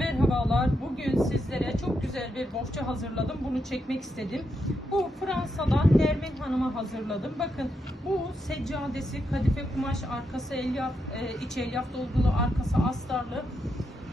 Merhabalar. Bugün sizlere çok güzel bir bohça hazırladım. Bunu çekmek istedim. Bu Fransa'dan Nermin Hanım'a hazırladım. Bakın bu seccadesi kadife kumaş arkası elyaf, e, iç elyaf dolgulu arkası astarlı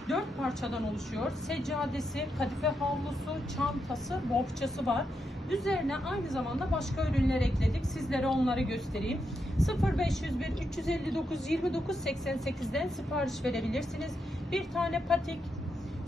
dört parçadan oluşuyor. Seccadesi, kadife havlusu, çantası, bohçası var. Üzerine aynı zamanda başka ürünler ekledik. Sizlere onları göstereyim. 0501 359 29 88'den sipariş verebilirsiniz. Bir tane patik,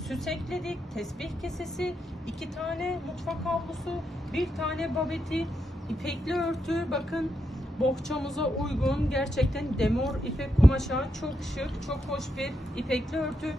süs ekledik, tesbih kesesi, iki tane mutfak havlusu, bir tane babeti, ipekli örtü. Bakın bohçamıza uygun gerçekten demor ipek kumaşa çok şık, çok hoş bir ipekli örtü.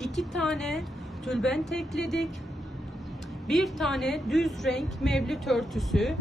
İki tane tülbent ekledik. Bir tane düz renk mevlüt örtüsü.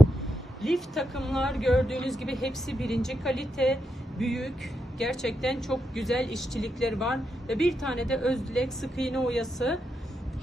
Lif takımlar gördüğünüz gibi hepsi birinci kalite, büyük. Gerçekten çok güzel işçilikleri var. Ve bir tane de özdilek sık iğne oyası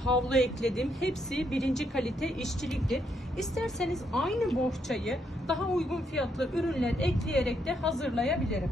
havlu ekledim. Hepsi birinci kalite işçilikli. İsterseniz aynı bohçayı daha uygun fiyatlı ürünler ekleyerek de hazırlayabilirim.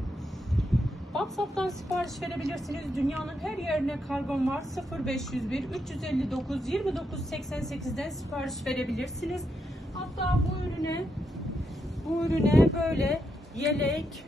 WhatsApp'tan sipariş verebilirsiniz. Dünyanın her yerine kargom var. 0501 359 29 88'den sipariş verebilirsiniz. Hatta bu ürüne bu ürüne böyle yelek,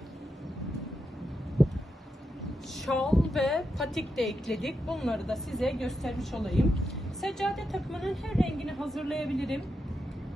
şal ve patik de ekledik. Bunları da size göstermiş olayım. Seccade takımının her rengini hazırlayabilirim.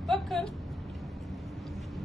Bakın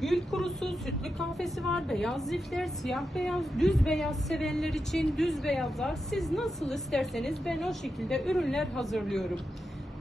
Gül kurusu, sütlü kahvesi var, beyaz lifler, siyah beyaz, düz beyaz sevenler için düz beyazlar. Siz nasıl isterseniz ben o şekilde ürünler hazırlıyorum.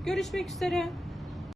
Görüşmek üzere.